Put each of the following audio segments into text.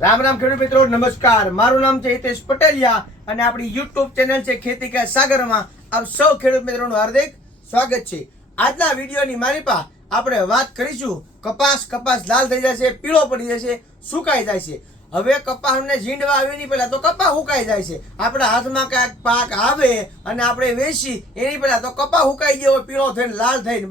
રામ રામ ખેડૂત મિત્રો, નમસ્કાર. મારું નામ છે હિતેશ પટેલિયા અને આપણી યુટ્યુબ ચેનલ છે ખેતી કે સાગરમાં. આપ સૌ ખેડૂત મિત્રોનું હાર્દિક સ્વાગત છે. આજના વિડીયોની મારી પા આપણે વાત કરીશું, કપાસ કપાસ લાલ થઈ જશે, પીળો પડી જશે, સુકાઈ જાય છે. હવે કપાસને ઝીંડવા આવે નહીં પહેલાં તો કપા સુકાઈ જાય છે. આપણા હાથમાં કાંઈક પાક આવે અને આપણે વેચી, એની પહેલાં તો કપા હુકાઈ ગયો, પીળો થઈને લાલ થઈને,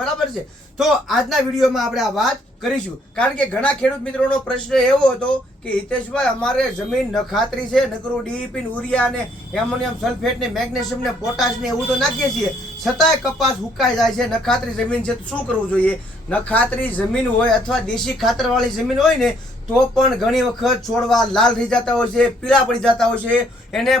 બરાબર છે? તો આજના વિડીયોમાં આપણે આ વાત કરીશું. કારણ કે ઘણા ખેડૂત મિત્રોનો પ્રશ્ન એવો હતો કે, હિતેશભાઈ, અમારે જમીન નખાતરી છે, નકરું ડીઈપી ને ઉરિયા ને એમોનિયમ સલ્ફેટ ને મેગ્નેશિયમ ને પોટાશ ને એવું તો નાખીએ છીએ. છતાંય કપાસ હુકાઈ જાય છે નખાતરી જમીન છે, તો શું કરવું જોઈએ? નખાતરી જમીન હોય અથવા દેશી ખાતરવાળી જમીન હોય ને, તો પણ ઘણી વખત છોડવા લાલ થઈ જતા હોય છે, પીળા પડી જતા હોય છે, એને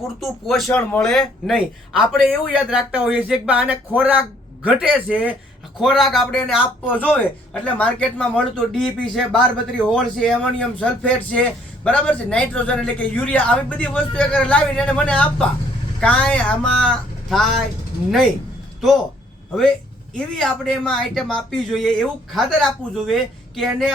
પૂરતું પોષણ મળે નહીં. આપણે એવું યાદ રાખતા હોઈએ છીએ કે આને ખોરાક ઘટે છે ખોરાક આપણે એને આપવો જોઈએ. એટલે માર્કેટમાં મળતું ડીપી છે, બારબત્રી, હોળ છે, એમોનિયમ સલ્ફેટ છે, બરાબર છે? નાઇટ્રોજન એટલે કે યુરિયા, આવી બધી વસ્તુ એ લાવીને એને મને આપવા. કાંઈ આમાં થાય નહીં. તો હવે એવી આપણે એમાં આઈટમ આપવી જોઈએ, એવું ખાતર આપવું જોઈએ કે એને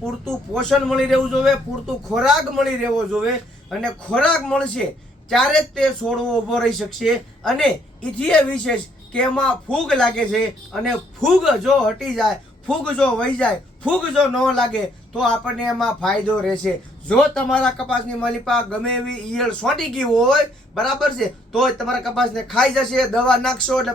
પૂરતું પોષણ મળી રહેવું જોઈએ, પૂરતું ખોરાક મળી રહેવો જોઈએ. અને ખોરાક મળશે, ત્યારે જ તે છોડવો ઊભો રહી શકશે. અને ઇથિય વિશેષ કે એમાં ફૂગ લાગે છે અને ફૂગ જો હટી જાય, ફૂગ જો વહી જાય, ફૂગ જો ન લાગે, તો આપણને એમાં ફાયદો રહેશે. જો તમારા કપાસની માલિપા ગમે એવી ઈયળ સોંટી ગઈ હોય, બરાબર છે તો તમારા કપાસને ખાઈ જશે, દવા નાખશો એટલે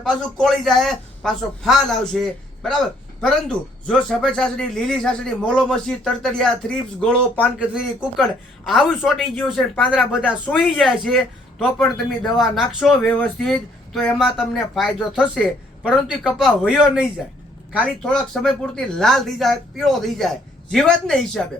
પાછું કોળી જાય, પાછો ફાલ આવશે. બરાબર? પરંતુ જો સફેદ સાસડી લીલી સાસડી મોલો મસી તરતરિયા થ્રીપ્સ ગોળો, પાનકથરી, કુકડ આવું સોટી ગયું છે પાંદડા બધા સૂઈ જાય છે, તો પણ તમે દવા નાખશો વ્યવસ્થિત. તો એમાં તમને ફાયદો થશે, પરંતુ એ કપા વયો નહીં જાય. ખાલી થોડાક સમય પૂરતી લાલ થઈ જાય, પીળો થઈ જાય, જીવતને હિસાબે.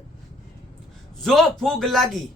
જો ફૂગ લાગી,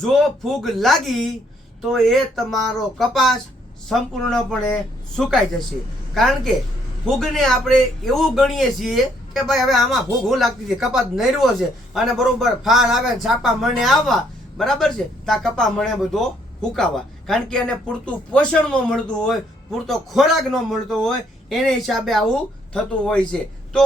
જો ફૂગ લાગી, તો એ તમારો કપાસ સંપૂર્ણપણે સુકાઈ જશે. કારણ કે ફૂગને આપણે એવું ગણીએ છીએ કે ભાઈ હવે આમાં ફૂગ હું લાગતી હતી? કપાસ નૈરવો છે. અને બરોબર ફાળ આવે છાપા મણે આવવા. બરાબર છે? તા કપા મણે બધો હુકાવા. કારણ કે એને પૂરતું પોષણ ન મળતું હોય, પૂરતો ખોરાક ન મળતો હોય, એને હિસાબે આવું થતું હોય છે. તો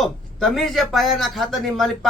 તમે જે પાયાના ખાતરની માલિક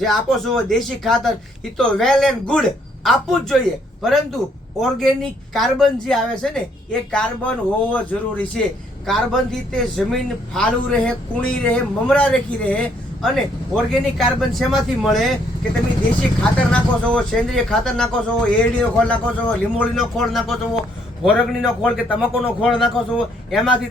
જે આપો છો, દેશી ખાતર એ તો વેલ એન્ડ ગુડ આપવું જ જોઈએ. પરંતુ ઓર્ગેનિક કાર્બન જે આવે છે ને, એ કાર્બન હોવો જરૂરી છે. કાર્બનથી તે જમીન ફાલું રહે કૂણી રહે, મમરા રેખી રહે અને ઓર્ગેનિક કાર્બન શેમાંથી મળે? કે તમે દેશી ખાતર નાખો છો, સેન્દ્રિય ખાતર નાખો છો, એરડીનો ખોળ નાખો છો, લીંબોળીનો ખોળ નાખો છો ગોરગણીનો ખોળ કે તમાકુનો ખોળ નાખો છો, એમાંથી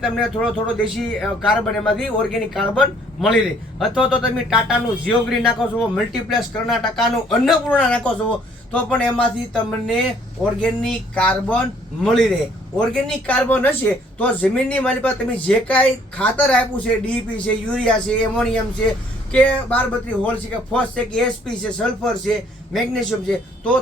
તમને થોડો થોડો દેશી કાર્બન એમાંથી ઓર્ગેનિક કાર્બન મળી રહે. અથવા તો તમે ટાટાનું જીઓગ્રી નાખો છો મલ્ટીપ્લેસ કર્ણાટકાનું અન્નપૂર્ણા નાખો છો, તો પણ એમાંથી તમને ઓર્ગેનિક કાર્બન મળી રહે. ઓર્ગેનિક કાર્બન હશે તો જમીનની માલિક તમે જે કાંઈ ખાતર આપ્યું છે ડીપી છે, યુરિયા છે એમોનિયમ છે કે બારબત્રી હોલ છે, કે ફોસ છે, કે એસપી છે, સલ્ફર છે, મેગ્નેશિયમ છે, તો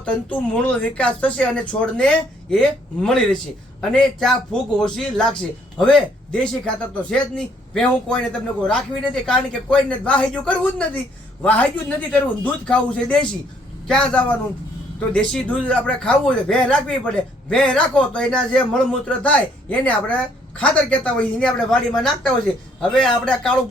તંતુ મૂળનો વિકાસ થશે અને છોડને એ મળી રહેશે અને ચા ફૂગ ઓછી લાગશે. હવે દેશી ખાતર તો છે જ નહીં. ભેહું કોઈને તમને કોઈ રાખવી નથી, કારણ કે કોઈને વાહાઈજું કરવું જ નથી. વાહાઈજું જ નથી કરવું, દૂધ ખાવું છે દેશી. ક્યાં જવાનું? તો દેશી દૂધ આપણે ખાવું હોય તો ભેં રાખવી પડે. ભેહ રાખો તો એના જે મળમૂત્ર થાય, એને આપણે ખાતર કહેતા હોઈએ, એને આપણે વાડીમાં નાખતા હોય છે હવે આપણે કાળું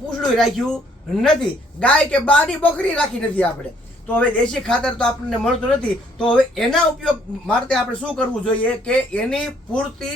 પૂછડું રાખ્યું નથી. ગાય કે બાની બકરી રાખી નથી આપણે. તો હવે દેશી ખાતર તો આપણને મળતું નથી. તો હવે એના ઉપયોગ માટે આપણે શું કરવું જોઈએ કે એની પૂર્તિ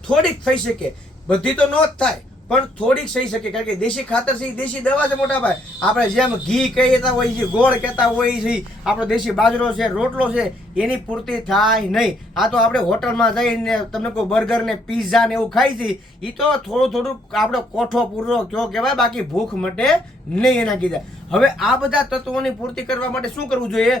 થોડીક થઈ શકે. બધી તો ન જ થાય. પણ થોડીક સહી શકે, કારણ કે દેશી ખાતર છે દેશી દવા છે મોટા ભાઈ. આપણે જેમ ઘી કહેતા હોય છીએ ગોળ કહેતા હોઈએ છીએ આપણો દેશી બાજરો છે, રોટલો છે, એની પૂર્તિ થાય નહીં. આ તો આપણે હોટલમાં જઈને તમને કોઈ બર્ગર ને પીઝા ને એવું ખાઈ છીએ એ તો થોડું થોડું આપણો કોઠો પૂરો કયો કહેવાય, બાકી ભૂખ મટે નહીં એના કીધા. હવે આ બધા તત્વોની પૂર્તિ કરવા માટે શું કરવું જોઈએ?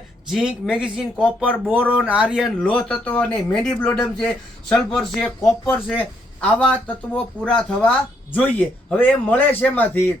Zinc, manganese, copper, boron, iron લો તત્વ અને મેડિબ્લોડમ છે, સલ્ફર છે, કોપર છે આવા તત્વો પૂરા થવા જોઈએ. હવે એ મળે છે એમાંથી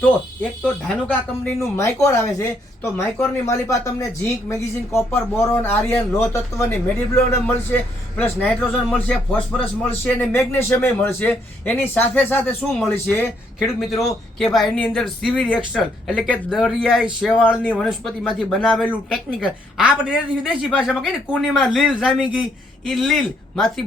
તો એક તો ધાનુકા કંપનીનું માઇકોર આવે છે તો માઇકોરની માલિપા તમને zinc, manganese, copper, boron, iron, લો તત્વ અને મેડિબ્લોડમ મળશે, પ્લસ નાઇટ્રોજન મળશે, ફોસ્ફરસ મળશે અને મેગ્નેશિયમ મળશે. એની સાથે સાથે શું મળશે? ખેડૂત મિત્રો, કે ભાઈ એની અંદર સીવીડ એક્સ્ટ્રલ, એટલે કે દરિયાઈ શેવાળની વનસ્પતિમાંથી બનાવેલું ટેકનિકલ આપણે વિદેશી ભાષામાં કહીએ ને, કુનીમાં લીલ જામી ગઈ એ લીલમાંથી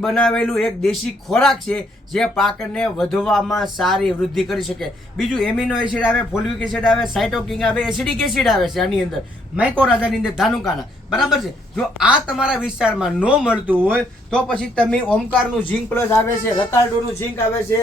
બનાવેલું એક દેશી ખોરાક છે, જે પાકને વધવામાં સારી વૃદ્ધિ કરી શકે. બીજું એમિનો એસિડ આવે, ફોલ્વિક એસિડ આવે સાઇટોકિંગ આવે એસિડિક એસિડ આવે છે. આની અંદર. માઇકોરાજાની અંદર ધાનુકાના. બરાબર છે? જો આ તમારા વિસ્તારમાં ન મળતું હોય, તો પછી તમે ઓમકારનું ઝીંક પ્લસ આવે છે રકાર્ડોનું ઝીંક આવે છે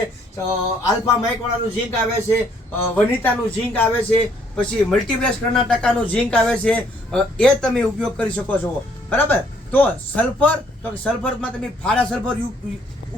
આલ્ફા માઇકોરાનું ઝીંક આવે છે વનિતાનું ઝીંક આવે છે, પછી મલ્ટીપ્લેક્સ કર્ણાટકાનું ઝીંક આવે છે એ તમે ઉપયોગ કરી શકો છો. બરાબર? તો સલ્ફર, તો સલ્ફરમાં તમે ફાળા સલ્ફર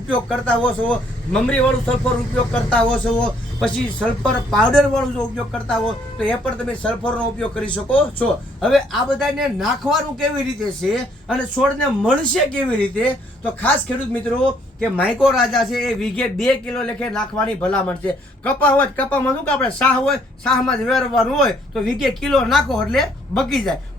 ઉપયોગ કરતા હો છો મમરી વાળું સલ્ફર ઉપયોગ કરતા હો છો, પછી સલ્ફર પાવડર વાળું જો ઉપયોગ કરતા હો તો એ પણ તમે સલ્ફરનો ઉપયોગ કરી શકો છો. હવે આ બધાને નાખવાનું કેવી રીતે છે અને છોડને મળશે કેવી રીતે? તો ખાસ ખેડૂત મિત્રો, કે માઇકો રાજા છે એ વીઘે બે કિલો લેખે નાખવાની ભલામણ છે. કપા હોય કપામાં શું કે આપણે શાહ હોય, શાહમાં જ વેરવાનું હોય, તો વીઘે કિલો નાખો એટલે બગી જાય.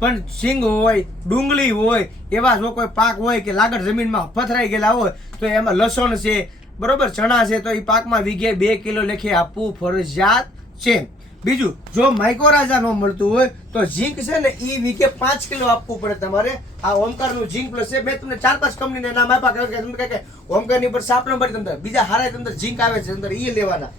પણ સિંગ હોય, ડુંગળી હોય, એવા જો કોઈ પાક હોય કે લાગડ જમીનમાં પથરાઈ ગયેલા હોય તો એમાં લસણ છે, બરોબર? ચણા છે, તો એ પાકમાં વીઘે બે કિલો લેખે આપવું ફરજિયાત છે. બીજું, જો માઇકોરાજા ન મળતું હોય, તો ઝીંક છે ને એ વીઘે પાંચ કિલો આપવું પડે તમારે. આ ઓમકારનું ઝીંક પ્લસ છે. મેં તમને ચાર પાંચ કંપનીના નામ આપ્યા કે તમને કહે કે ઓમકારની પર સાપ નંબર અંદર બીજા હારા તંદર ઝીંક આવે છે, અંદર એ લેવાના.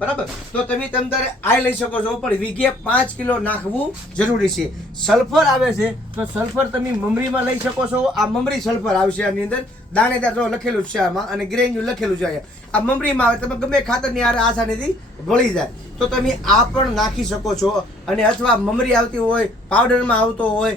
બરાબર? તો તમે તમારે આ લઈ શકો છો, પણ વીઘે પાંચ કિલો નાખવું જરૂરી છે. સલ્ફર આવે છે, તો સલ્ફર તમે મમરીમાં લઈ શકો છો. આ મમરી સલ્ફર આવશે આની અંદર. દાણેદાર જો લખેલું છે આમાં, અને ગ્રેન્યુ લખેલું છે આ મમરીમાં આવે, તમે ગમે ખાતરની આરે આસાનીથી ગળી જાય. તો તમે આ પણ નાખી શકો છો, અને અથવા મમરી આવતી હોય, પાવડરમાં આવતો હોય,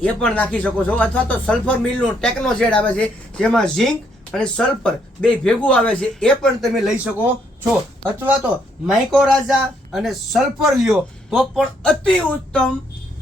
એ પણ નાખી શકો છો. અથવા તો સલ્ફર મિલનું ટેકનોજેડ આવે છે, જેમાં ઝિંક અને સલ્ફર બે ભેગું આવે છે, એ પણ તમે લઈ શકો છો. અથવા તો માઇકોરાજા અને સલ્ફર લ્યો તો પણ અતિ ઉત્તમ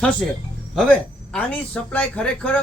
થશે. હવે આની સપ્લાય ખરેખર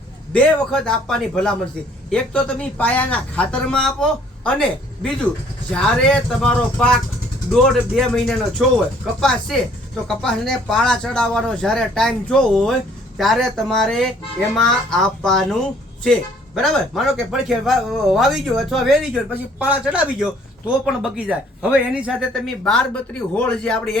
બે વખત આપવાની ભલામણ છે. એક તો તમે પાયાના ખાતરમાં આપો અને બીજું, જ્યારે તમારો પાક દોઢ બે મહિનાનો છો હોય, કપાસ છે, તો કપાસને પાળા ચડાવવાનો જ્યારે ટાઈમ જો હોય, ત્યારે તમારે એમાં આપવાનું છે. બરાબર? માનો કે પડખે વાવી ગયો અથવા વેરી ગયો પછી પાળા ચડાવી ગયો, તો પણ બગી જાય. હવે એની સાથે તમે બાર બત્રી હોળ જે આપણી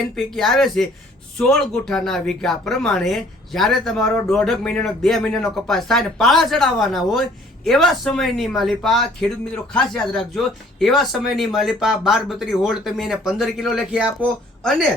એનપીકે આવે છે, સોળ ગુઠાના વીઘા પ્રમાણે જ્યારે તમારો દોઢક મહિનાનો બે મહિનાનો કપાસ થાય ને પાળા ચડાવવાના હોય, એવા સમયની માલિપા, ખેડૂત મિત્રો ખાસ યાદ રાખજો, એવા સમયની માલિપા બાર બત્રી હોળ તમે એને પંદર કિલો લખી આપો અને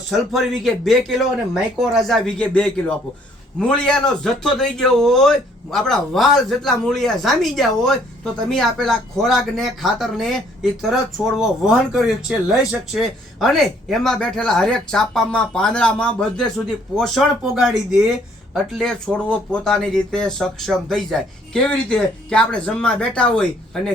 સલ્ફર વીઘે બે કિલો અને માઇકો રાજા વીઘે બે કિલો આપો. મૂળિયાનો જથ્થો થઈ ગયો હોય, આપણા વાળ જેટલા મૂળિયા જામી ગયા હોય, તો તમે આપેલા ખોરાકને, ખાતરને એ તરત છોડવો, વહન કરી શકશે, લઈ શકશે. અને એમાં બેઠેલા હરેક ચાપામાં, પાંદડામાં બધે સુધી પોષણ પોગાડી દે, એટલે છોડવો પોતાની રીતે સક્ષમ થઈ જાય. કેવી રીતે? કે આપણે જમવા બેઠા હોય અને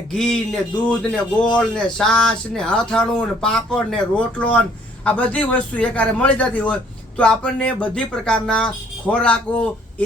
ઘી ને દૂધ ને ગોળ ને છાશ ને અથાણું ને પાપડ ને રોટલો આ બધી વસ્તુ એકારે મળી જતી હોય તો આપણને બધી પ્રકારના ખોરાકો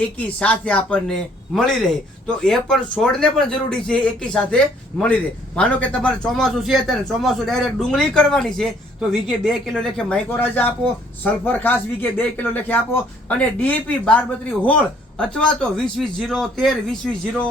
એકી સાથે આપણને મળી રહે. તો એ પણ છોડને પણ જરૂરી છે, એકી સાથે મળી રહે. માનો કે તમારે ચોમાસું છે ત્યારે ચોમાસું ડાયરેક્ટ ડુંગળી કરવાની છે, તો વીઘે બે કિલો લેખે માઇકોરાજા આપો સલ્ફર ખાસ વીઘે બે કિલો લેખે આપો, અને ડીએપી બાર બત્રી હોળ અથવા તો વીસ વીસ જીરો, તેર વીસ વીસ જીરો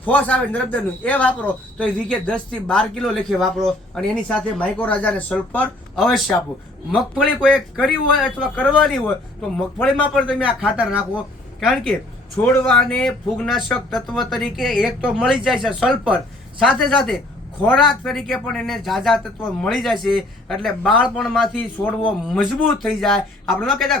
ફોસ આવે નર્મદાનું એ વાપરો, તો એ વીઘે દસથી બાર કિલો લેખે વાપરો, અને એની સાથે માઇકોરાજા અને સલ્ફર અવશ્ય આપો. મગફળી કોઈ કરી હોય અથવા કરવાની હોય, તો મગફળીમાં પણ તમે આ ખાતર નાખો. કારણ કે છોડવાને ફૂગનાશક તત્વ તરીકે એક તો મળી જાય છે સલ્ફર. સાથે સાથે ખોરાક તરીકે પણ એને ઝાઝા તત્વ મળી જાય છે. એટલે બાળપણમાંથી છોડવો મજબૂત થઈ જાય. આપણે ન કહેતા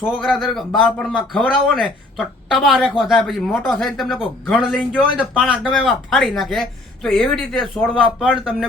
છોકરા તરીકે બાળપણમાં ખવડાવો ને તો ટબા રેખો થાય, પછી મોટો થઈને તમને કોઈ ઘણ લઈને ગયો હોય તો પાણા ગમે એવા ફાડી નાખે. તો એવી રીતે છોડવા પણ તમને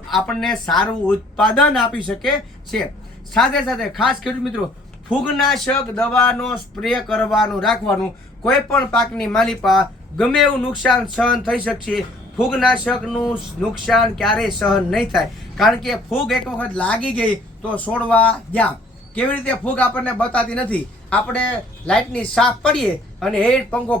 આપણને સારું ઉત્પાદન આપી શકે છે. સાથે સાથે ખાસ ખેડૂત મિત્રો, ફૂગનાશક દવાનો સ્પ્રે કરવાનું, રાખવાનું, કોઈ પણ પાકની માલિપા ગમે એવું નુકસાન સહન થઈ શકશે. ફૂગનાશકનું નુકસાન ક્યારેય સહન નહીં થાય. કારણ કે ફૂગ એક વખત લાગી ગઈ તો છોડવા જ્યાં કેવી રીતે ફૂગ આપણને બતાતી નથી? આપણે લાઇટની સાફ પડીએ અને એ પંખો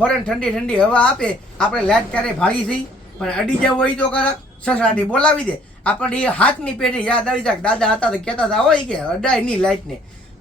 ફરે ઠંડી ઠંડી હવા આપે. આપણે લાઇટ ક્યારેય ભાગી જઈ પણ અડી જવું હોય તો કરાક સસરાટી બોલાવી દે. આપણને એ હાથની પેઢી યાદ આવી જાય દાદા હતા તો કહેતા હતા હોય કે અડાય નહીં લાઇટને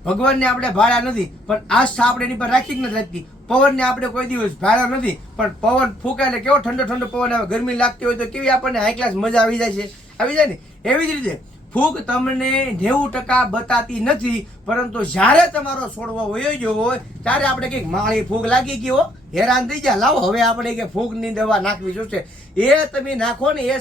ભગવાનને આપણે ભાડા નથી, પણ આસ્થા આપણે એની પર રાખી જ નથી રાખતી. પવનને આપણે કોઈ દિવસ ભાડા નથી, પણ પવન ફૂંકાય એટલે કેવો ઠંડો ઠંડો પવન આવે. ગરમી લાગતી હોય તો કેવી આપણને હાઈ ક્લાસ મજા આવી જાય છે. આવી જાય ને? એવી જ રીતે ફૂગ તમને નેવું ટકા બતાતી નથી, પરંતુ જ્યારે તમારો છોડવો વયો ગયો હોય, ત્યારે આપણે કંઈક માળી ફૂગ લાગી ગયો હેરાન થઈ ગયા. લાવો, હવે આપણે કે ફૂગની દવા નાખવી જોશે. એ તમે નાખો ને એ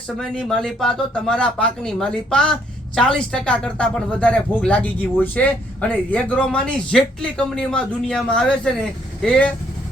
સમયની માલિપા તો તમારા પાકની માલિપા ચાલીસ ટકા કરતાં પણ વધારે ફૂગ લાગી ગઈ હોય છે. અને એગ્રોમાની જેટલી કંપનીમાં દુનિયામાં આવે છે ને, એ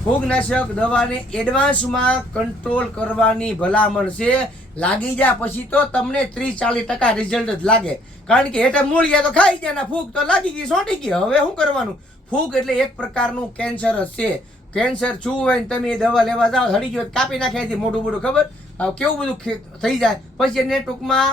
ફૂગનાશક દવાને એડવાન્સમાં કંટ્રોલ કરવાની ભલામણ છે. લાગી જાય પછી તો તમને ત્રીસ ચાલીસ ટકા રિઝલ્ટ જ લાગે. કારણ કે હેઠે મૂળિયા તો ખાઈ ગયા ફૂગ તો લાગી ગઈ, સોંટી ગઈ. હવે શું કરવાનું? ફૂગ એટલે એક પ્રકારનું કેન્સર જ છે. કેન્સર છું હોય ને તમે દવા લેવા જાઓ, હળી ગયો કાપી નાખે એથી મોટું મોટું ખબર? કેવું બધું થઈ જાય? પછી એને ટૂંકમાં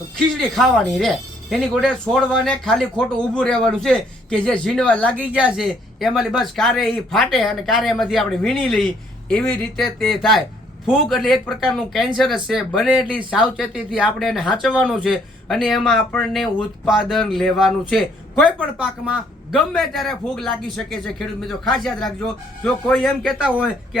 ખીચડી ખાવાની રે. એની ગોડે છોડવાને ખાલી ખોટું ઊભું રહેવાનું છે કે જે ઝીંડવા લાગી ગયા છે એમાંથી બસ ક્યારે એ ફાટે અને કારે એમાંથી આપણે વીણી લઈએ, એવી રીતે તે થાય. ફૂગ એટલે એક પ્રકારનું કેન્સર છે. બને એટલી સાવચેતીથી આપણે એને સાચવવાનું છે અને એમાં આપણને ઉત્પાદન લેવાનું છે. કોઈ પણ પાકમાં ગમે ત્યારે ફૂગ લાગી શકે છે. ખેડૂત મિત્રો, ખાસ યાદ રાખજો, જો કોઈ એમ કહેતા હોય કે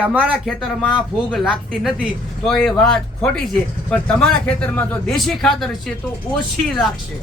અમારા ખેતરમાં ફૂગ લાગતી નથી, તો એ વાત ખોટી છે. પણ તમારા ખેતરમાં જો દેશી ખાતર છે તો ઓછી લાગશે.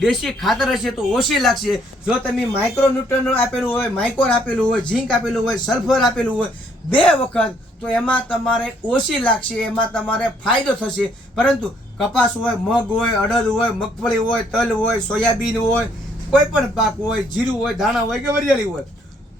દેશી ખાતર હશે તો ઓછી લાગશે. જો તમે માઇક્રો ન્યુટ્રન આપેલું હોય માઇકોર આપેલું હોય ઝીંક આપેલું હોય સલ્ફર આપેલું હોય, બે વખત, તો એમાં તમારે ઓછી લાગશે, એમાં તમારે ફાયદો થશે. પરંતુ કપાસ હોય, મગ હોય, અડદ હોય, મગફળી હોય, તલ હોય, સોયાબીન હોય કોઈ પણ પાક હોય, જીરું હોય, ધાણા હોય કે વરિયાળી હોય,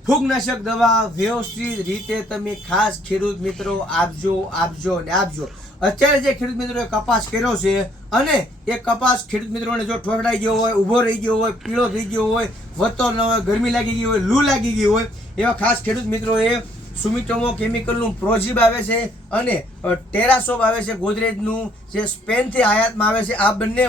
ફૂગનાશક દવા, વ્યવસ્થિત રીતે તમે ખાસ ખેડૂત મિત્રો આપજો આપજો ને આપજો. અત્યારે જે ખેડૂત મિત્રોએ કપાસ કર્યો છે અને એ કપાસ ખેડૂત મિત્રોને જો ઠોકડાઈ ગયો હોય, ઊભો રહી ગયો હોય, પીળો થઈ ગયો હોય વધતો ન હોય, ગરમી લાગી ગઈ હોય, લૂ લાગી ગઈ હોય, એવા ખાસ ખેડૂત મિત્રોએ સુમિટોમો કેમિકલનું પ્રોજીબ આવે છે અને ટેરાસોપ આવે છે, ગોદરેજનું, જે સ્પેનથી આયાતમાં આવે છે, આ બંને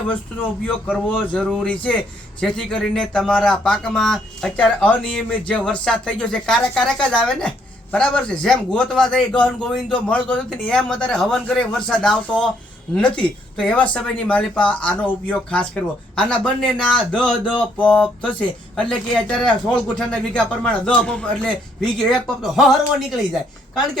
વસ્તુનો ઉપયોગ કરવો જરૂરી છે. જેથી કરીને તમારા પાકમાં અત્યારે અનિયમિત જે વરસાદ થઈ ગયો છે કારે કારેક જ આવે ને? બરાબર છે? જેમ ગોતવા થઈ ગહન ગોવિંદો મળતો નથી એમ અત્યારે હવન કરે, વરસાદ આવતો નથી. તો એવા સમયની માલિપા આનો ઉપયોગ ખાસ કરવો. આના બંનેના દ દ પપ થશે. એટલે કે અત્યારે સોળ ગુઠાના વીઘા પ્રમાણે દ પપ એટલે વીઘે એક પપ તો હરવો નીકળી જાય. કારણ કે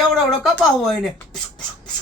આવડો આવડો કપા હોય ને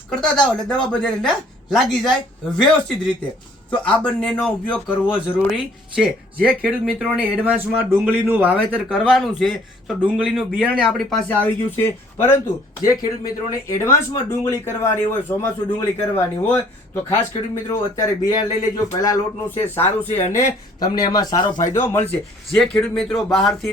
કરતા જાવ એટલે દવા બદલીને લાગી જાય વ્યવસ્થિત રીતે. તો આ બંનેનો ઉપયોગ કરવો જરૂરી છે. જે ખેડૂત મિત્રોને એડવાન્સમાં ડુંગળીનું વાવેતર કરવાનું છે, તો ડુંગળીનું બિયારણ આપણી પાસે આવી ગયું છે. પરંતુ જે ખેડૂત મિત્રોને એડવાન્સમાં ડુંગળી કરવાની હોય, ચોમાસું ડુંગળી કરવાની હોય, તો ખાસ ખેડૂત મિત્રો અત્યારે બિયારણ લઈ લેજો. પહેલા લોટનું છે, સારું છે અને તમને એમાં સારો ફાયદો મળશે. જે ખેડૂત મિત્રો બહારથી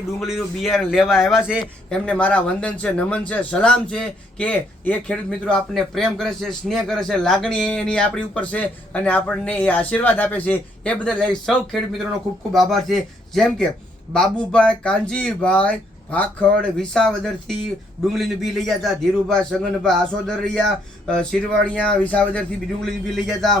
ડુંગળીનું બિયારણ લેવા આવ્યા છે એમને મારા વંદન છે, નમન છે, સલામ છે કે એ ખેડૂત મિત્રો આપણને પ્રેમ કરે છે, સ્નેહ કરે છે, લાગણી એની આપણી ઉપર છે અને આપણને એ આશીર્વાદ આપે છે. એ એ સૌ ખેડૂત મિત્રોનો ખૂબ ખૂબ આભાર છે. જેમ કે બાબુભાઈ, કાનજીભાઈ, ભાખડ, વિસાવદરથી ડુંગળીનું બી લઈ જતા ધીરુભાઈ, સગનભાઈ આસોદર રહ્યા શિરવાણિયા, વિસાવદરથી ડુંગળીનું બી લઈ જતા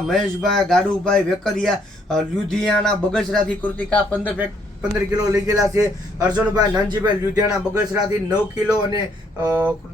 મહેશભાઈ, ગાડુભાઈ, વેકરિયા લુધિયાણા, બગસરાથી કૃતિકા પંદર પંદર કિલો લઈ ગયેલા છે. અર્જુનભાઈ, નાનજીભાઈ, લુધિયાણા, બગસરાથી નવ કિલો અને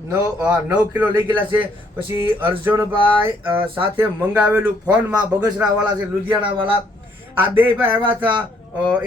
નવ નવ કિલો લઈ ગયેલા છે. પછી અર્જુનભાઈ સાથે મંગાવેલું ફોનમાં બગસરાવાળા છે, લુધિયાણાવાળા. આ બે ભાઈ આવ્યા હતા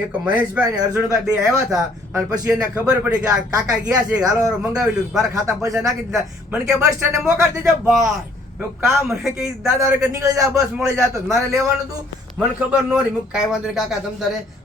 એક મહેશભાઈ અને અર્જુનભાઈ બે આવ્યા હતા. અને પછી એને ખબર પડી કે આ કાકા ગયા છે, હાલો હાલો, મંગાવી લીધું મારા ખાતા પૈસા નાખી દીધા. મને કે, બસ સ્ટેન્ડને મોકલી દેજો, ભાઈ. મેં કામ કે દાદા કે નીકળી જા, બસ મળી જાતો મારે લેવાનું હતું મને ખબર ન હતી. મેં કાંઈ વાંધો નહીં, કાકા, તમ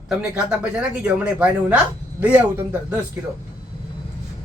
તમને ખાતા પૈસા નાખી જાઓ મને ભાઈને ના દઈ આવું તમ દસ કિલો.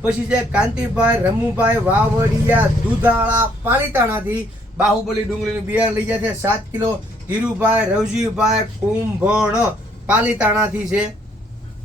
પછી છે કાંતિભાઈ, રમુભાઈ, વાવડિયા, દુધાળા, પાલીતાણાથી બાહુબલી ડુંગળીનું બિયારણ લઈ જાય છે, સાત કિલો. ધીરુભાઈ, રવજીભાઈ કુંભણ પાલીતાણાથી છે.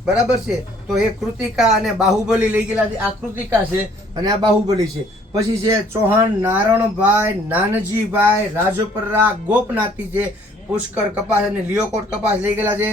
બરાબર છે? તો એ કૃતિકા અને બાહુબલી લઈ ગયેલા છે. આ કૃતિકા છે અને આ બાહુબલી છે. પછી છે ચૌહાણ નારણભાઈ, નાનજીભાઈ રાજપરા ગોપનાથી છે. પુષ્કર કપાસ અને લિયોકોટ કપાસ લઈ ગયેલા છે.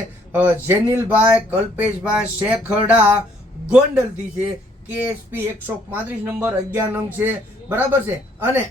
જેનિલભાઈ, કલ્પેશભાઈ, શેખરડા, ગોંડલથી છે. કેએસપી એકસો પાંત્રીસ નંબર અગિયાર નંગ છે. બરાબર છે? અને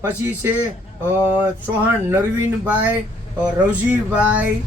પછી છે ચૌહાણ નરવીનભાઈ રવજીભાઈ,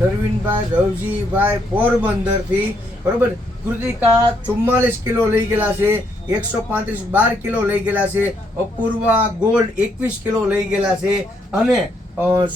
નરવીનભાઈ, રવજીભાઈ પોરબંદરથી, બરોબર? કૃતિકા ચુમ્માલીસ કિલો લઈ ગયેલા છે, એકસો પાંત્રીસ બાર કિલો લઈ ગયેલા છે, અપૂર્વા ગોલ્ડ એકવીસ કિલો લઈ ગયેલા છે, અને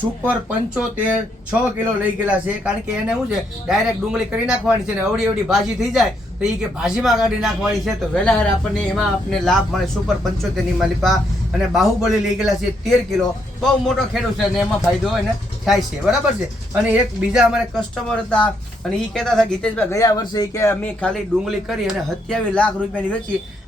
સુપર પંચોતેર છ કિલો લઈ ગયેલા છે, કારણ કે એને શું છે, ડાયરેક્ટ ડુંગળી કરી નાખવાની છે ને અવડી અવડી ભાજી થઈ જાય તો એ કે ભાજીમાં કાઢી નાખવાની છે તો વહેલા હેર આપણને એમાં આપણને લાભ મળે સુપર પંચોતેરની માલિપા અને બાહુબલી લઈ ગયેલા છે તેર કિલો. બહુ મોટો ખેડૂત છે અને એમાં ફાયદો એને થાય છે. બરાબર છે? અને એક બીજા અમારે કસ્ટમર હતા અને એ કહેતા હતા, ગીતેશભાઈ, ગયા વર્ષે કે અમે ખાલી ડુંગળી કરી અને સત્યાવીસ લાખ રૂપિયાની વેચી,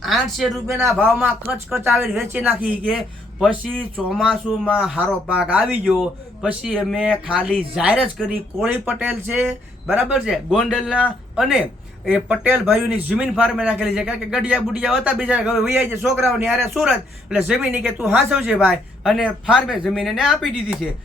આઠસો રૂપિયાના ભાવમાં કચ કચ આવીને વેચી નાખી કે. પછી ચોમાસુમાં હારો પાક આવી ગયો. પછી અમે ખાલી જાહેર જ કરી. કોળી પટેલ છે, બરાબર છે? ગોંડલના અને એ પટેલ ભાઈઓની જમીન ફાર્મે રાખેલી છે. કારણ કે ગઢિયા બુડિયા હતા બીજા હવે વૈયા છે છોકરાઓની હારે સુરત. એટલે જમીન કે તું હાસવ છે ભાઈ. અને ફાર્મે જમીન એને આપી દીધી છે.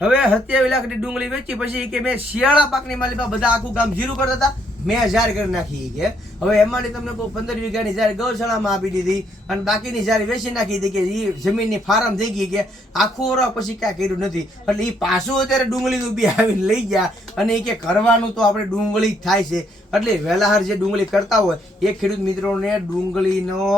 હવે સત્યાવીસ લાખની ડુંગળી વેચી પછી કે મેં શિયાળા પાકની માલિકા બધા આખું ગામ જીરું કરતા હતા. મેં હજાર કરી નાખી કે. હવે એમાંની તમને કોઈ પંદર વીઘાની જ્યારે ગૌશાળામાં આપી દીધી અને બાકીની જ્યારે વેચી નાખી હતી કે એ જમીનની ફાર્મ થઈ ગઈ કે આખો ઓરા પછી ક્યાં કર્યું નથી. એટલે એ પાછું અત્યારે ડુંગળીનું બી આવીને લઈ ગયા અને એ કે કરવાનું તો આપણે ડુંગળી જ થાય છે. એટલે વહેલાહાર જે ડુંગળી કરતા હોય, એ ખેડૂત મિત્રોને ડુંગળીનો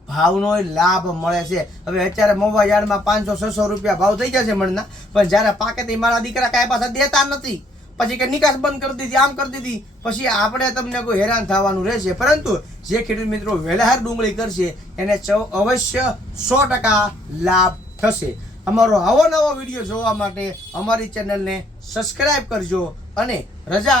ભાવનો લાભ મળે છે. હવે અત્યારે મોબાઈલ યાર્ડમાં પાંચસો, છસો રૂપિયા ભાવ થઈ જશે મણના. પણ જ્યારે પાકે તે મારા દીકરા કાંઈ પાછા દેતા નથી. પછી કે નિકાસ બંધ કરી દીધી આમ કરી દીધી. પછી આપણે તમને કોઈ હેરાન થવાનું રહેશે. પરંતુ જે ખેડૂત મિત્રો વહેલાહાર ડુંગળી કરશે એને ચૌ અવશ્ય સો ટકા લાભ થશે. અમારો આવો નવો વીડિયો જોવા માટે અમારી ચેનલને સબસ્ક્રાઈબ કરજો અને રજા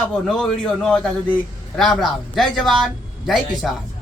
આપો. નવો વીડિયો ન આવતા સુધી રામ રામ. જય જવાન જય કિસાન.